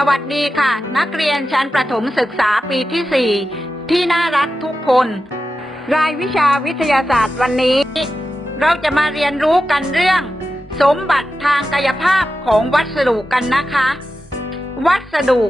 สวัสดีค่ะ นักเรียนชั้นประถมศึกษาปีที่ 4 ที่น่ารักทุกคน รายวิชาวิทยาศาสตร์วันนี้ เราจะมาเรียนรู้กันเรื่อง สมบัติทางกายภาพของวัสดุกันนะคะ วัสดุ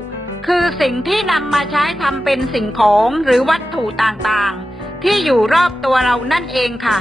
คือสิ่งที่นำมาใช้ทำเป็นสิ่งของหรือวัตถุต่างๆ ที่อยู่รอบตัวเรานั่นเองค่ะ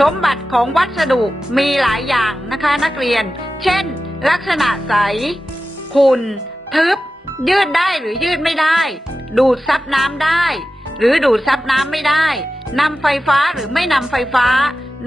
สมบัติของวัสดุมีหลายอย่างนะคะนักเรียน เช่น ลักษณะใสขุ่น ทึบ ยืดได้หรือยืดไม่ได้ ดูดซับน้ำได้ หรือดูดซับน้ำไม่ได้นำไฟฟ้าหรือไม่นำไฟฟ้า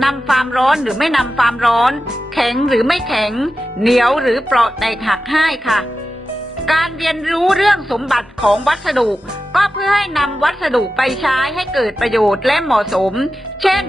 นำความร้อนหรือไม่นำความร้อน แข็งหรือไม่แข็ง เหนียวหรือเปราะแตกหักให้ค่ะ การเรียนรู้เรื่องสมบัติของวัสดุ ก็เพื่อให้นำวัสดุไปใช้ให้เกิดประโยชน์และเหมาะสม เช่น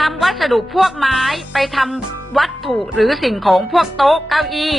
นำวัสดุพวกไม้ไปทำวัตถุหรือสิ่งของพวกโต๊ะเก้าอี้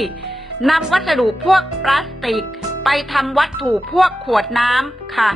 นำวัสดุพวกพลาสติก ไปทำวัตถุพวกขวดน้ำค่ะ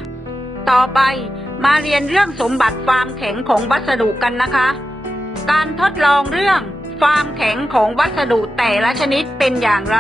ต่อไปมาเรียนเรื่องสมบัติความแข็งของวัสดุกันนะคะ การทดลองเรื่องความแข็งของวัสดุแต่ละชนิดเป็นอย่างไร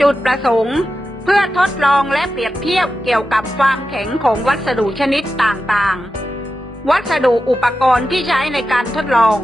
จุดประสงค์ เพื่อทดลองและเปรียบเทียบเกี่ยวกับความแข็งของวัสดุชนิดต่างๆ วัสดุอุปกรณ์ที่ใช้ในการทดลอง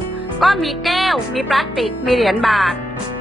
ก็มีแก้ว มีพลาสติก มีเหรียญบาท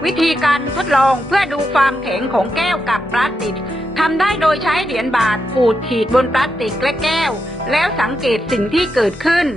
วิธีการทดลองเพื่อดูความแข็งของแก้วกับพลาสติกทำได้โดยใช้เหรียญบาทขูดขีดบนพลาสติกและแก้ว แล้วสังเกตสิ่งที่เกิดขึ้น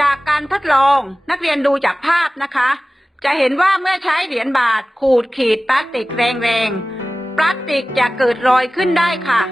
จากการทดลองนักเรียนดูจากภาพนะคะ จะเห็นว่าเมื่อใช้เหรียญบาทขูดขีดพลาสติกแรงๆพลาสติกจะเกิดรอยขึ้นได้ค่ะ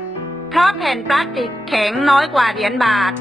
เพราะแผ่นพลาสติกแข็งน้อยกว่าเหรียญบาท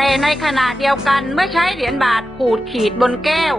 แต่ในขณะเดียวกันเมื่อใช้เหรียญบาทขูดขีดบนแก้ว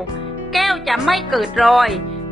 แก้วจะไม่เกิดรอย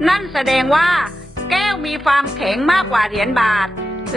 นั่นแสดงว่า แก้วมีความแข็งมากกว่าเหรียญบาท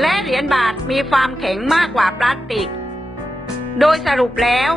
และเหรียญบาทมีความแข็งมากกว่าพลาสติก โดยสรุปแล้ว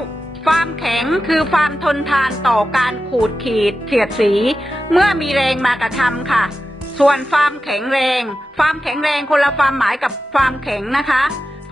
ความแข็งคือความทนทานต่อการขูดขีดเสียดสี เมื่อมีแรงมากระทำค่ะ ส่วนความแข็งแรง ความแข็งแรงคนละความหมายกับความแข็งนะคะ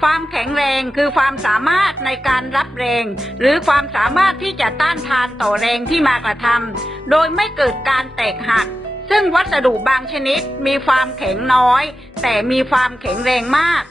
ความแข็งแรงคือความสามารถในการรับแรง หรือความสามารถที่จะต้านทานต่อแรงที่มากระทำโดยไม่เกิดการแตกหัก ซึ่งวัสดุบางชนิดมีความแข็งน้อย แต่มีความแข็งแรงมาก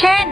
เช่น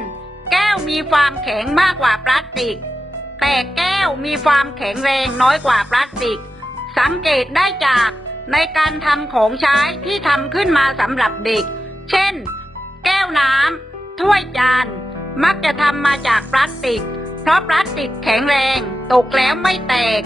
แก้วมีความแข็งมากกว่าพลาสติก แต่แก้วมีความแข็งแรงน้อยกว่าพลาสติก สังเกตได้จากในการทำของใช้ที่ทำขึ้นมาสำหรับเด็ก เช่น แก้วน้ำ ถ้วยจาน มักจะทำมาจากพลาสติก เพราะพลาสติกแข็งแรง ตกแล้วไม่แตก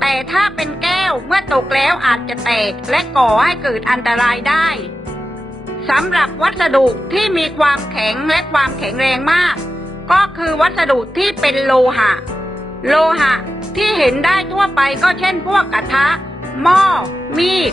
แต่ถ้าเป็นแก้วเมื่อตกแล้วอาจจะแตกและก่อให้เกิดอันตรายได้สำหรับวัสดุที่มีความแข็งและความแข็งแรงมาก ก็คือวัสดุที่เป็นโลหะ โลหะที่เห็นได้ทั่วไปก็เช่นพวกกระทะ หม้อมีด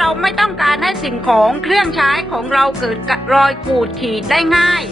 เราไม่ต้องการให้สิ่งของเครื่องใช้ของเราเกิดรอยขูดขีดได้ง่าย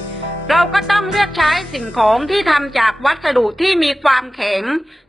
เราก็ต้องเลือกใช้สิ่งของที่ทำจากวัสดุที่มีความแข็ง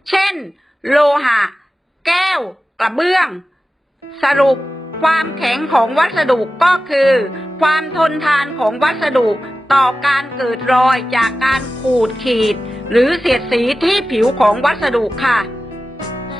เช่น โลหะ แก้ว กระเบื้อง สรุป ความแข็งของวัสดุก็คือ ความทนทานของวัสดุต่อการเกิดรอยจากการขูดขีด หรือเสียดสีที่ผิวของวัสดุค่ะ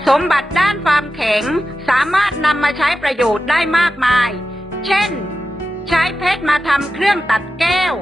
สมบัติด้านความแข็งสามารถนำมาใช้ประโยชน์ได้มากมาย เช่น ใช้เพชรมาทำเครื่องตัดแก้ว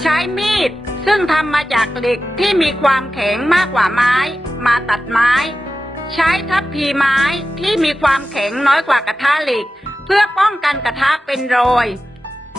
ใช้มีดซึ่งทำมาจากเหล็กที่มีความแข็งมากกว่าไม้ มาตัดไม้ ใช้ทัพพีไม้ที่มีความแข็งน้อยกว่ากระทะเหล็ก เพื่อป้องกันกระทะเป็นรอย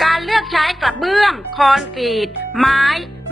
การเลือกใช้กระเบื้อง คอนกรีต ไม้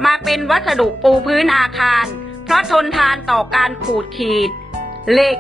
มาเป็นวัสดุปูพื้นอาคาร เพราะทนทานต่อการขูดขีด เหล็ก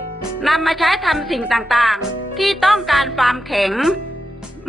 นำมาใช้ทำสิ่งต่างๆ ที่ต้องการความแข็ง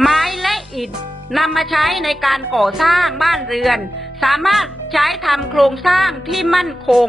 ไม้และอิฐนำมาใช้ในการก่อสร้างบ้านเรือน สามารถใช้ทำโครงสร้างที่มั่นคง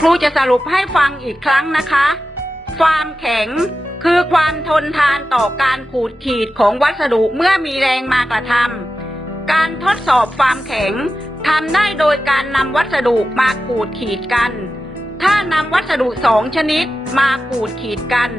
ครูจะสรุปให้ฟังอีกครั้งนะคะ ความแข็งคือความทนทานต่อการขูดขีดของวัสดุเมื่อมีแรงมากระทำการทดสอบความแข็งทำได้โดยการนำวัสดุมาขูดขีดกัน ถ้านำวัสดุสองชนิดมาขูดขีดกัน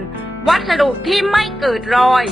วัสดุที่ไม่เกิดรอย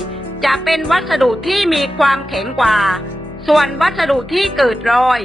จะเป็นวัสดุที่มีความแข็งกว่า ส่วนวัสดุที่เกิดรอย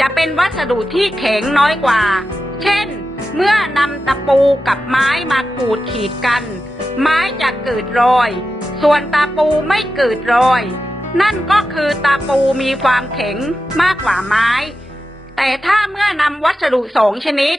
จะเป็นวัสดุที่แข็งน้อยกว่า เช่น เมื่อนำตะปูกับไม้มาขูดขีดกัน ไม้จะเกิดรอย ส่วนตะปูไม่เกิดรอย นั่นก็คือตาปูมีความแข็งมากกว่าไม้ แต่ถ้าเมื่อนำวัสดุสองชนิด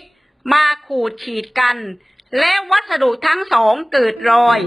มาขูดขีดกัน แล้ววัสดุทั้งสองเกิดรอย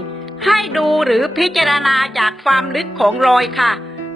ให้ดูหรือพิจารณาจากความลึกของรอยค่ะ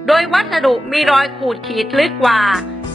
โดยวัสดุมีรอยขูดขีดลึกกว่า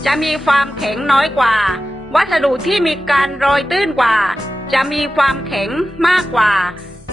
จะมีความแข็งน้อยกว่า วัสดุที่มีการรอยตื้นกว่า จะมีความแข็งมากกว่า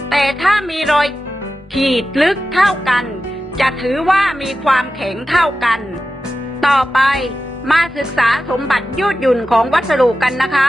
แต่ถ้ามีรอยขีดลึกเท่ากัน จะถือว่ามีความแข็งเท่ากัน ต่อไปมาศึกษาสมบัติยืดหยุ่นของวัสดุกันนะคะ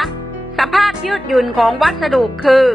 สภาพยืดหยุ่นของวัสดุคือ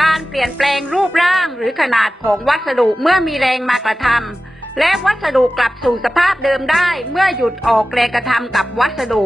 การเปลี่ยนแปลงรูปร่างหรือขนาดของวัสดุเมื่อมีแรงมากระทำและวัสดุกลับสู่สภาพเดิมได้เมื่อหยุดออกแรงกระทำกับวัสดุ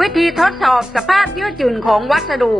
วิธีทดสอบสภาพยืดหยุ่นของวัสดุ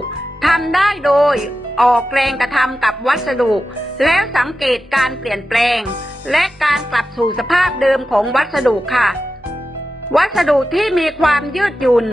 ทำได้โดยออกแรงกระทำกับวัสดุ แล้วสังเกตการเปลี่ยนแปลง และการกลับสู่สภาพเดิมของวัสดุค่ะ วัสดุที่มีความยืดหยุ่น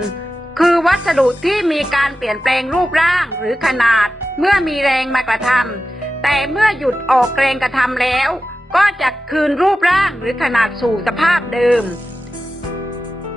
คือวัสดุที่มีการเปลี่ยนแปลงรูปร่างหรือขนาด เมื่อมีแรงมากระทำแต่เมื่อหยุดออกแรงกระทำแล้ว ก็จะคืนรูปร่างหรือขนาดสู่สภาพเดิม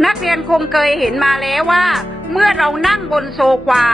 นักเรียนคงเคยเห็นมาแล้วว่า เมื่อเรานั่งบนโซฟา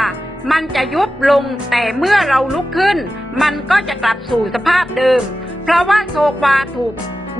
มันจะยุบลงแต่เมื่อเราลุกขึ้น มันก็จะกลับสู่สภาพเดิม เพราะว่าโซฟาถูก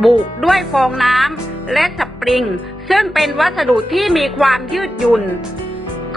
บุกด้วยฟองน้ำและสปริง ซึ่งเป็นวัสดุที่มีความยืดหยุ่น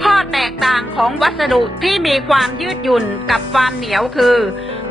ข้อแตกต่างของวัสดุที่มีความยืดหยุ่นกับความเหนียวคือ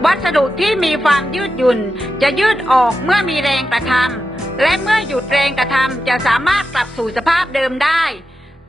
วัสดุที่มีความยืดหยุ่น จะยืดออกเมื่อมีแรงกระทำและเมื่อหยุดแรงกระทำจะสามารถกลับสู่สภาพเดิมได้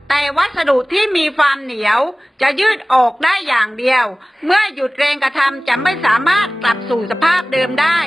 แต่วัสดุที่มีความเหนียว จะยืดออกได้อย่างเดียว เมื่อหยุดแรงกระทำจะไม่สามารถกลับสู่สภาพเดิมได้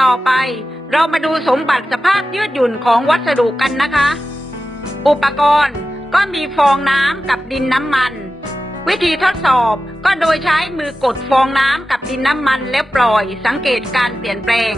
ต่อไปเรามาดูสมบัติสภาพยืดหยุ่นของวัสดุกันนะคะ อุปกรณ์ ก็มีฟองน้ำกับดินน้ำมัน วิธีทดสอบก็โดยใช้มือกดฟองน้ำกับดินน้ำมันแล้วปล่อย สังเกตการเปลี่ยนแปลง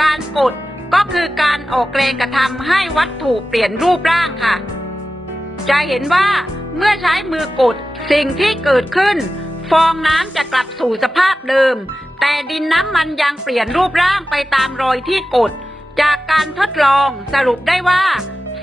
การกดก็คือการออกแรงกระทำให้วัตถุเปลี่ยนรูปร่างค่ะ จะเห็นว่าเมื่อใช้มือกดสิ่งที่เกิดขึ้น ฟองน้ำจะกลับสู่สภาพเดิม แต่ดินน้ำมันยังเปลี่ยนรูปร่างไปตามรอยที่กด จากการทดลองสรุปได้ว่า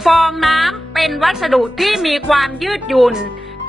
ฟองน้ำเป็นวัสดุที่มีความยืดหยุ่น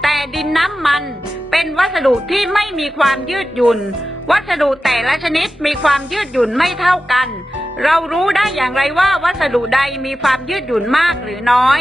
แต่ดินน้ำมันเป็นวัสดุที่ไม่มีความยืดหยุ่น วัสดุแต่ละชนิดมีความยืดหยุ่นไม่เท่ากัน เรารู้ได้อย่างไรว่าวัสดุใดมีความยืดหยุ่นมากหรือน้อย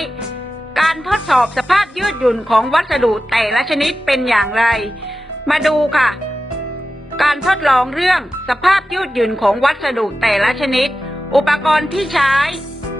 การทดสอบสภาพยืดหยุ่นของวัสดุแต่ละชนิดเป็นอย่างไร มาดูค่ะ การทดลองเรื่องสภาพยืดหยุ่นของวัสดุแต่ละชนิด อุปกรณ์ที่ใช้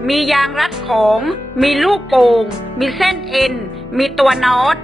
มียางรัดของ มีลูกโป่ง มีเส้นเอ็น มีตัวน็อต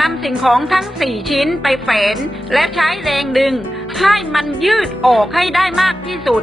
นำสิ่งของทั้งสี่ชิ้นไปแฝนและใช้แรงดึง ให้มันยืดออกให้ได้มากที่สุด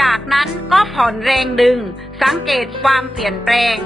จากนั้นก็ผ่อนแรงดึง สังเกตความเปลี่ยนแปลง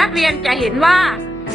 นักเรียนจะเห็นว่า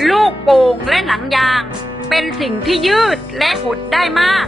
ลูกโป่งและหนังยาง เป็นสิ่งที่ยืดและหดได้มาก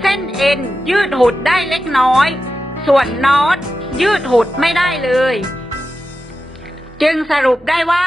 เส้นเอ็นยืดหดได้เล็กน้อย ส่วนน็อตยืดหดไม่ได้เลย จึงสรุปได้ว่า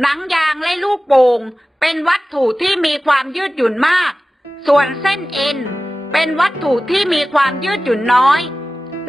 หนังยางและลูกโป่งเป็นวัตถุที่มีความยืดหยุ่นมาก ส่วนเส้นเอ็น เป็นวัตถุที่มีความยืดหยุ่นน้อย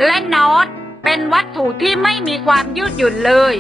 และน็อตเป็นวัตถุที่ไม่มีความยืดหยุ่นเลย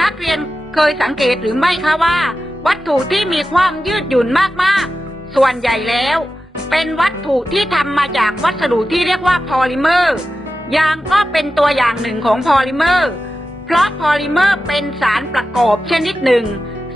นักเรียนเคยสังเกตหรือไม่คะว่า วัตถุที่มีความยืดหยุ่นมากๆ ส่วนใหญ่แล้ว เป็นวัตถุที่ทำมาจากวัสดุที่เรียกว่าพอลิเมอร์ ยางก็เป็นตัวอย่างหนึ่งของพอลิเมอร์ เพราะพอลิเมอร์เป็นสารประกอบชนิดหนึ่ง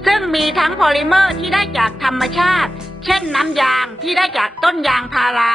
ซึ่งมีทั้งพอลิเมอร์ที่ได้จากธรรมชาติ เช่นน้ำยางที่ได้จากต้นยางพารา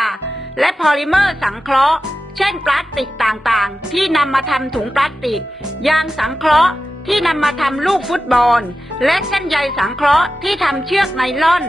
และพอลิเมอร์สังเคราะห์ เช่นพลาสติกต่างๆ ที่นำมาทำถุงพลาสติก ยางสังเคราะห์ที่นำมาทำลูกฟุตบอล และเส้นใยสังเคราะห์ที่ทำเชือกไนล่อน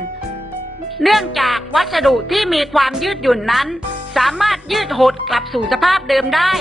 เนื่องจากวัสดุที่มีความยืดหยุ่นนั้น สามารถยืดหดกลับสู่สภาพเดิมได้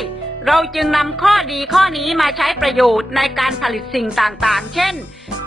เราจึงนำข้อดีข้อนี้มาใช้ประโยชน์ในการผลิตสิ่งต่างๆ เช่น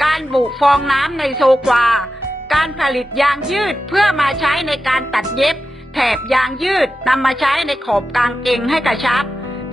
การบุฟองน้ำในโซควา การผลิตยางยืดเพื่อมาใช้ในการตัดเย็บ แถบยางยืดนำมาใช้ในขอบกางเกงให้กระชับ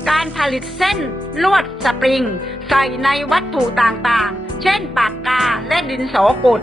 การผลิตเส้น ลวดสปริง ใส่ในวัตถุต่างๆ เช่นปากกาและดินสอกด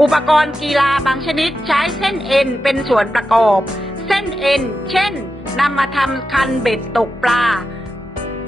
อุปกรณ์กีฬาบางชนิดใช้เส้นเอ็นเป็นส่วนประกอบ เส้นเอ็น เช่นนำมาทำคันเบ็ดตกปลา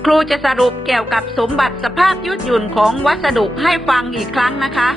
ครูจะสรุปเกี่ยวกับสมบัติสภาพยืดหยุ่นของวัสดุให้ฟังอีกครั้งนะคะ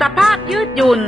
สภาพยืดหยุ่น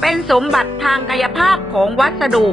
เป็นสมบัติทางกายภาพของวัสดุ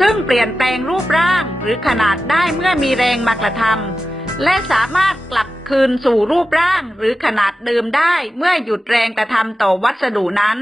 ซึ่งเปลี่ยนแปลงรูปร่างหรือขนาดได้เมื่อมีแรงมากระทำและสามารถกลับคืนสู่รูปร่างหรือขนาดเดิมได้เมื่อหยุดแรงกระทำต่อวัสดุนั้น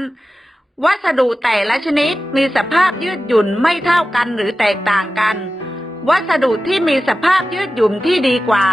วัสดุแต่ละชนิดมีสภาพยืดหยุ่นไม่เท่ากันหรือแตกต่างกัน วัสดุที่มีสภาพยืดหยุ่นที่ดีกว่า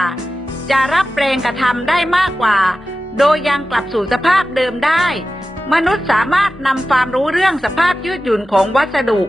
จะรับแรงกระทำได้มากกว่า โดยยังกลับสู่สภาพเดิมได้ มนุษย์สามารถนำความรู้เรื่องสภาพยืดหยุ่นของวัสดุ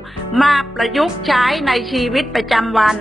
มาประยุกต์ใช้ในชีวิตประจำวัน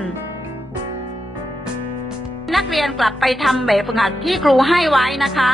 นักเรียนกลับไปทำแบบฝึกหัดที่ครูให้ไว้นะคะ